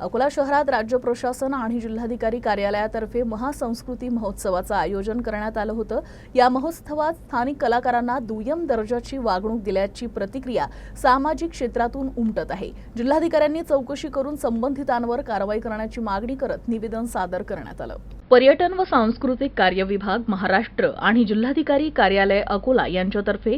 अकोला शहरात राज्य प्रशासन आणि जिल्हाधिकारी कार्यालयातर्फे महासंस्कृती महोत्सवाचं आयोजन करण्यात आलं होतं. या महोत्सवात स्थानिक कलाकारांना दुय्यम दर्जाची वागणूक दिल्याची प्रतिक्रिया सामाजिक क्षेत्रातून उमटत आहे. जिल्हाधिकाऱ्यांनी चौकशी करून संबंधितांवर कारवाई करण्याची मागणी करत निवेदन सादर करण्यात आलं. पर्यटन व सांस्कृतिक कार्य विभाग महाराष्ट्र आणि जिल्हाधिकारी कार्यालय अकोला यांच्यातर्फे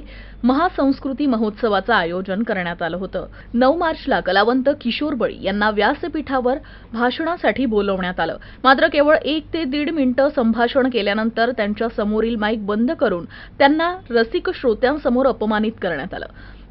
महासंस्कृती महोत्सवाचं आयोजन करण्यात आलं होतं. नऊ मार्चला कलावंत किशोर बळी यांना व्यासपीठावर भाषणासाठी बोलवण्यात आलं. मात्र केवळ एक ते दीड मिनिटं संभाषण केल्यानंतर त्यांच्या समोरील माईक बंद करून त्यांना रसिक श्रोत्यांसमोर अपमानित करण्यात आलं.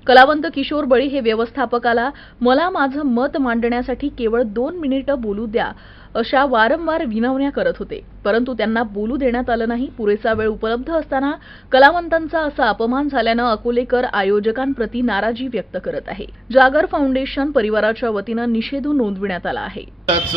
कलावंत किशोर बळी हे व्यवस्थापकाला मला माझं मत मांडण्यासाठी केवळ दोन मिनिटं बोलू द्या अशा वारंवार विनवण्या करत होते. परंतु त्यांना बोलू देण्यात आलं नाही. पुरेसा वेळ उपलब्ध असताना कलावंतांचा असा अपमान झाल्यानं अकोलेकर आयोजकांप्रती नाराजी व्यक्त करत आहे. जागर फाउंडेशन परिवाराच्या वतीनं निषेध नोंदविण्यात आला आहे. आताच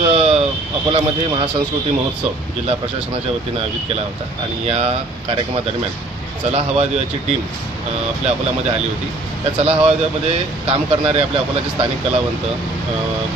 अकोलामध्ये महासंस्कृती महोत्सव जिल्हा प्रशासनाच्या वतीनं आयोजित केला होता आणि या कार्यक्रमादरम्यान चला हवा देवाची टीम आपल्या अकोल्यामध्ये आली होती. त्या चला हवा देवामध्ये काम करणारे आपल्या अकोल्याचे स्थानिक कलावंत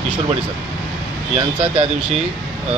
किशोर बडी सर यांचा त्या दिवशी अ,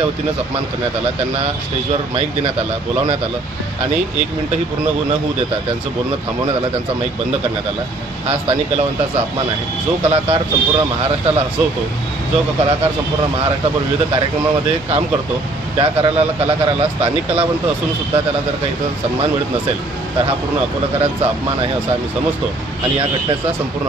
वतीनंच अपमान करण्यात आला. त्यांना स्टेजवर माईक देण्यात आला बोलावण्यात आलं आणि एक मिनटंही पूर्ण हो न होऊ देता त्यांचं बोलणं थांबवण्यात आलं त्यांचा माईक बंद करण्यात आला. हा स्थानिक कलावंताचा अपमान आहे. जो कलाकार संपूर्ण महाराष्ट्राला हसवतो जो कलाकार संपूर्ण महाराष्ट्रभर विविध कार्यक्रमामध्ये काम करतो त्या कराला कलाकाराला स्थानिक कलावंत असून सुद्धा त्याला जर काही इथं सन्मान मिळत नसेल तर हा पूर्ण अकोलेकरांचा अपमान आहे असं आम्ही समजतो. आणि या घटनेचा संपूर्ण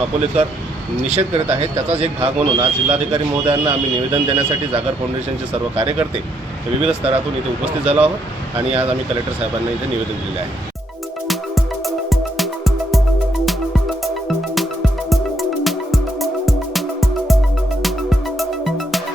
अकोलेकर निषेध करीत आहेत. त्याचाच एक भाग म्हणून आज जिल्हाधिकारी महोदयांना आम्ही निवेदन देण्यासाठी जागर फाउंडेशनचे सर्व कार्यकर्ते विविध स्तरातून इथे उपस्थित झालो आहोत. आणि आज आम्ही कलेक्टर साहेबांना इथे निवेदन दिलेले आहे.